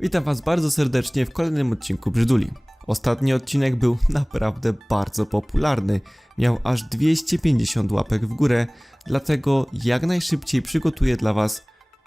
Witam Was bardzo serdecznie w kolejnym odcinku Brzyduli. Ostatni odcinek był naprawdę bardzo popularny. Miał aż 250 łapek w górę, dlatego jak najszybciej przygotuję dla Was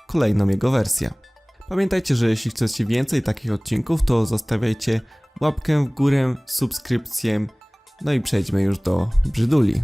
kolejną jego wersję. Pamiętajcie, że jeśli chcecie więcej takich odcinków, to zostawiajcie łapkę w górę, subskrypcję, no i przejdźmy już do Brzyduli.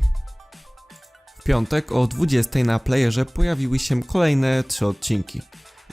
W piątek o 20 na playerze pojawiły się kolejne trzy odcinki.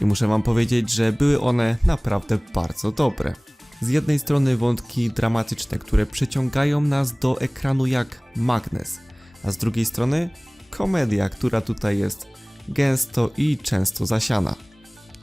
I muszę wam powiedzieć, że były one naprawdę bardzo dobre. Z jednej strony wątki dramatyczne, które przyciągają nas do ekranu jak magnes, a z drugiej strony komedia, która tutaj jest gęsto i często zasiana.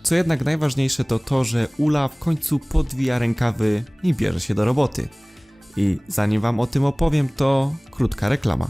Co jednak najważniejsze to to, że Ula w końcu podwija rękawy i bierze się do roboty. I zanim wam o tym opowiem, to krótka reklama.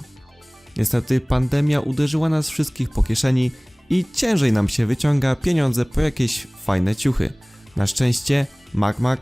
Niestety pandemia uderzyła nas wszystkich po kieszeni i ciężej nam się wyciąga pieniądze po jakieś fajne ciuchy. Na szczęście MacMac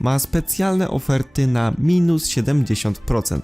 ma specjalne oferty na minus 70%.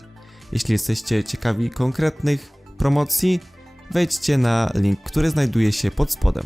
Jeśli jesteście ciekawi konkretnych promocji, wejdźcie na link, który znajduje się pod spodem.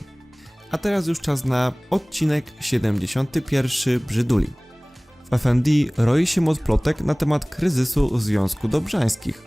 A teraz już czas na odcinek 71 Brzyduli. W FND roi się od plotek na temat kryzysu Związku Dobrzańskich.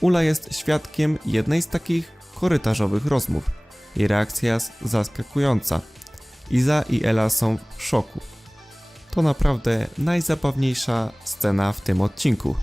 Ula jest świadkiem jednej z takich korytarzowych rozmów. Jej reakcja jest zaskakująca. Iza i Ela są w szoku. To naprawdę najzabawniejsza scena w tym odcinku.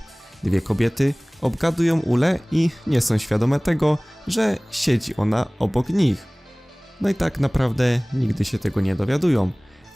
Dwie kobiety obgadują Ulę i nie są świadome tego, że siedzi ona obok nich. No i tak naprawdę nigdy się tego nie dowiadują,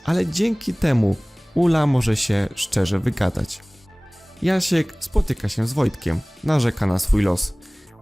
ale dzięki temu Ula może się szczerze wygadać. Jasiek spotyka się z Wojtkiem, narzeka na swój los.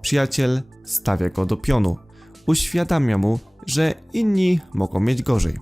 Przyjaciel stawia go do pionu. Uświadamia mu, że inni mogą mieć gorzej.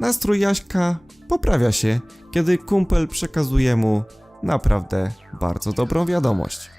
Nastrój Jaśka poprawia się, kiedy kumpel przekazuje mu naprawdę bardzo dobrą wiadomość.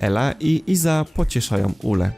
Ela i Iza pocieszają Ulę.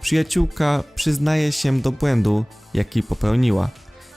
Przyjaciółka przyznaje się do błędu, jaki popełniła.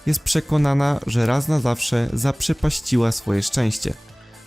Jest przekonana, że raz na zawsze zaprzepaściła swoje szczęście.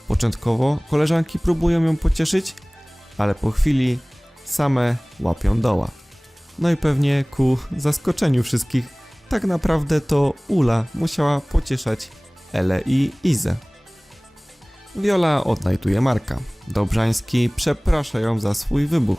Początkowo koleżanki próbują ją pocieszyć, ale po chwili same łapią doła. No i pewnie ku zaskoczeniu wszystkich, tak naprawdę to Ula musiała pocieszać Elę i Izę. Viola odnajduje Marka. Dobrzański przeprasza ją za swój wybuch,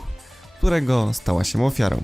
którego stała się ofiarą.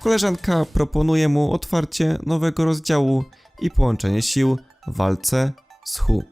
Koleżanka proponuje mu otwarcie nowego rozdziału i połączenie sił w walce z Hu.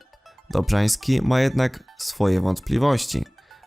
Dobrzański ma jednak swoje wątpliwości.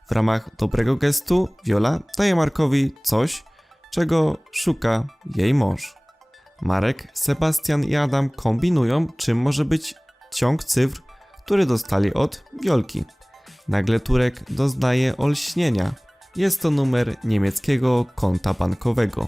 W ramach dobrego gestu Viola daje Markowi coś, czego szuka jej mąż. Marek, Sebastian i Adam kombinują, czym może być ciąg cyfr, który dostali od Wiolki. Nagle Turek doznaje olśnienia. Jest to numer niemieckiego konta bankowego.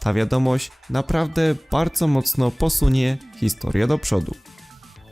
Ta wiadomość naprawdę bardzo mocno posunie historię do przodu.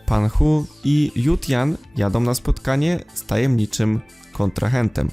Pan Hu i Yutian jadą na spotkanie z tajemniczym kontrahentem.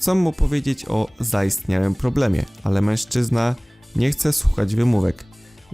Chcą mu powiedzieć o zaistniałym problemie, ale mężczyzna nie chce słuchać wymówek.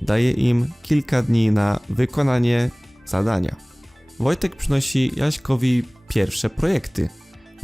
Daje im kilka dni na wykonanie zadania. Wojtek przynosi Jaśkowi pierwsze projekty.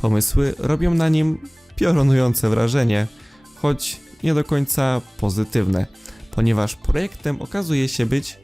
Pomysły robią na nim piorunujące wrażenie, choć nie do końca pozytywne, ponieważ projektem okazuje się być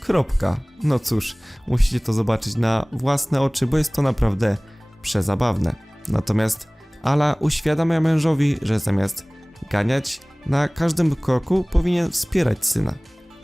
kropka. No cóż, musicie to zobaczyć na własne oczy, bo jest to naprawdę przezabawne. Natomiast Ala uświadamia mężowi, że zamiast ganiać na każdym kroku powinien wspierać syna.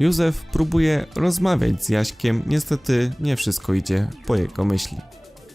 Józef próbuje rozmawiać z Jaśkiem, niestety nie wszystko idzie po jego myśli.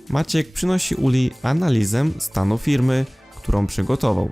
Maciek przynosi Uli analizę stanu firmy, którą przygotował.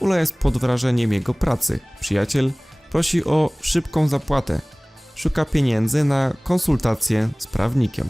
Ula jest pod wrażeniem jego pracy. Przyjaciel prosi o szybką zapłatę. Szuka pieniędzy na konsultację z prawnikiem.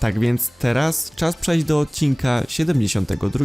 Tak więc teraz czas przejść do odcinka 72.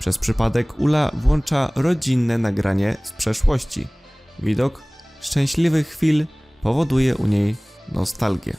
Przez przypadek Ula włącza rodzinne nagranie z przeszłości. Widok szczęśliwych chwil powoduje u niej nostalgię.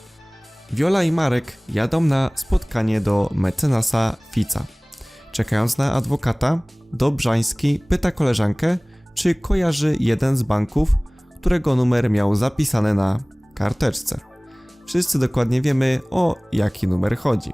Wiola i Marek jadą na spotkanie do mecenasa Fica. Czekając na adwokata, Dobrzański pyta koleżankę, czy kojarzy jeden z banków, którego numer miał zapisany na karteczce. Wszyscy dokładnie wiemy, o jaki numer chodzi.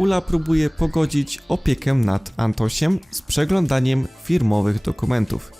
Ula próbuje pogodzić opiekę nad Antosiem z przeglądaniem firmowych dokumentów.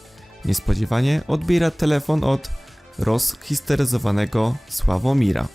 Niespodziewanie odbiera telefon od rozhisteryzowanego Sławomira.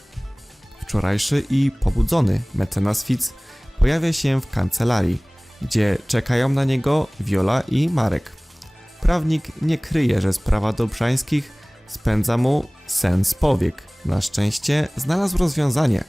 Wczorajszy i pobudzony mecenas Fitz pojawia się w kancelarii, gdzie czekają na niego Viola i Marek. Prawnik nie kryje, że sprawa Dobrzańskich spędza mu sen z powiek. Na szczęście znalazł rozwiązanie.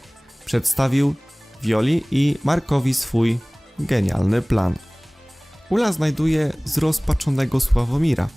Przedstawił Violi i Markowi swój genialny plan. Ula znajduje zrozpaczonego Sławomira.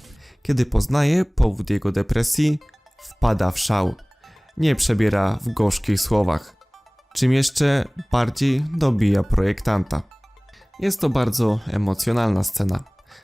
Kiedy poznaje powód jego depresji, wpada w szał. Nie przebiera w gorzkich słowach, czym jeszcze bardziej dobija projektanta. Jest to bardzo emocjonalna scena,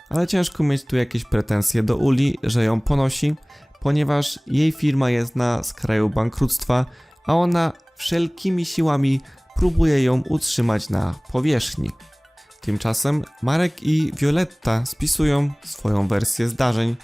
ale ciężko mieć tu jakieś pretensje do Uli, że ją ponosi, ponieważ jej firma jest na skraju bankructwa, a ona wszelkimi siłami próbuje ją utrzymać na powierzchni. Tymczasem Marek i Violetta spisują swoją wersję zdarzeń,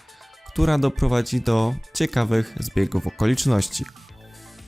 która doprowadzi do ciekawych zbiegów okoliczności.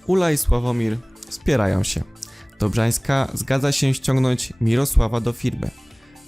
Ula i Sławomir wspierają się. Dobrzańska zgadza się ściągnąć Mirosława do firmy.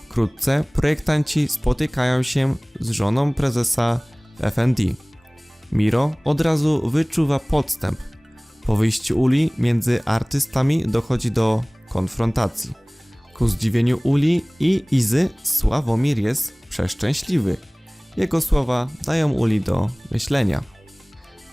Wkrótce projektanci spotykają się z żoną prezesa FND. Miro od razu wyczuwa podstęp. Po wyjściu Uli między artystami dochodzi do konfrontacji. Ku zdziwieniu Uli i Izy Sławomir jest przeszczęśliwy. Jego słowa dają Uli do myślenia.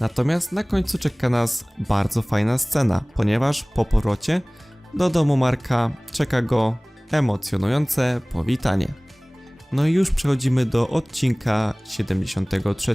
Natomiast na końcu czeka nas bardzo fajna scena, ponieważ po powrocie do domu Marka czeka go emocjonujące powitanie. No i już przechodzimy do odcinka 73,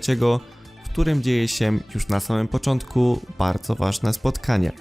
w którym dzieje się już na samym początku bardzo ważne spotkanie.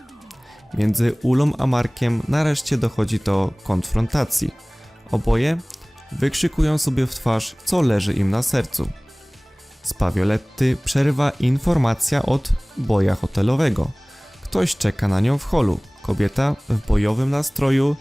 Między Ulą a Markiem nareszcie dochodzi do konfrontacji. Oboje wykrzykują sobie w twarz, co leży im na sercu. Z Pawioletty przerywa informacja od boja hotelowego. Ktoś czeka na nią w holu. Kobieta w bojowym nastroju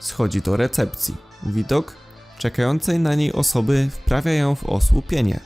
schodzi do recepcji. Widok czekającej na niej osoby wprawia ją w osłupienie.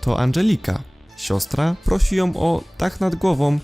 To Angelika. Siostra prosi ją o dach nad głową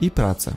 i pracę.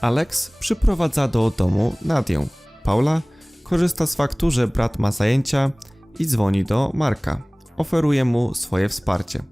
Alex przyprowadza do domu Nadię. Paula korzysta z faktu, że brat ma zajęcia i dzwoni do Marka. Oferuje mu swoje wsparcie.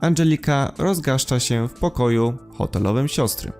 Angelika rozgaszcza się w pokoju hotelowym siostry.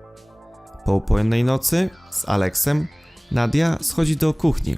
Po upojnej nocy z Aleksem Nadia schodzi do kuchni.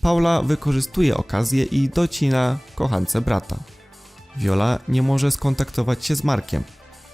Paula wykorzystuje okazję i docina kochance brata. Viola nie może skontaktować się z Markiem.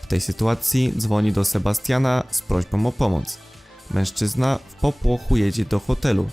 W tej sytuacji dzwoni do Sebastiana z prośbą o pomoc. Mężczyzna w popłochu jedzie do hotelu.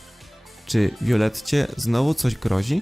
Czy Violetcie znowu coś grozi?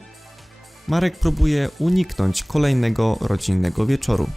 Marek próbuje uniknąć kolejnego rodzinnego wieczoru.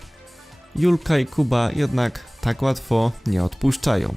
Julka i Kuba jednak tak łatwo nie odpuszczają.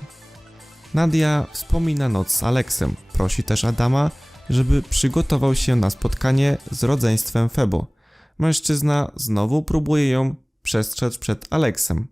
Nadia wspomina noc z Aleksem. Prosi też Adama, żeby przygotował się na spotkanie z rodzeństwem Febo. Mężczyzna znowu próbuje ją przestrzec przed Aleksem.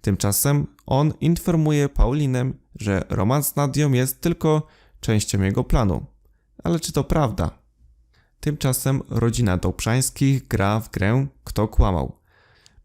Tymczasem on informuje Paulinę, że romans z Nadią jest tylko częścią jego planu. Ale czy to prawda? Tymczasem rodzina Dobrzańskich gra w grę Kto kłamał.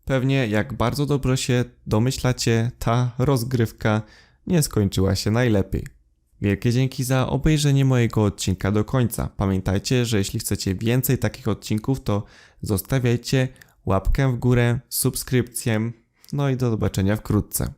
Pewnie jak bardzo dobrze się domyślacie, ta rozgrywka nie skończyła się najlepiej. Wielkie dzięki za obejrzenie mojego odcinka do końca. Pamiętajcie, że jeśli chcecie więcej takich odcinków, to zostawiajcie łapkę w górę, subskrypcję, no i do zobaczenia wkrótce.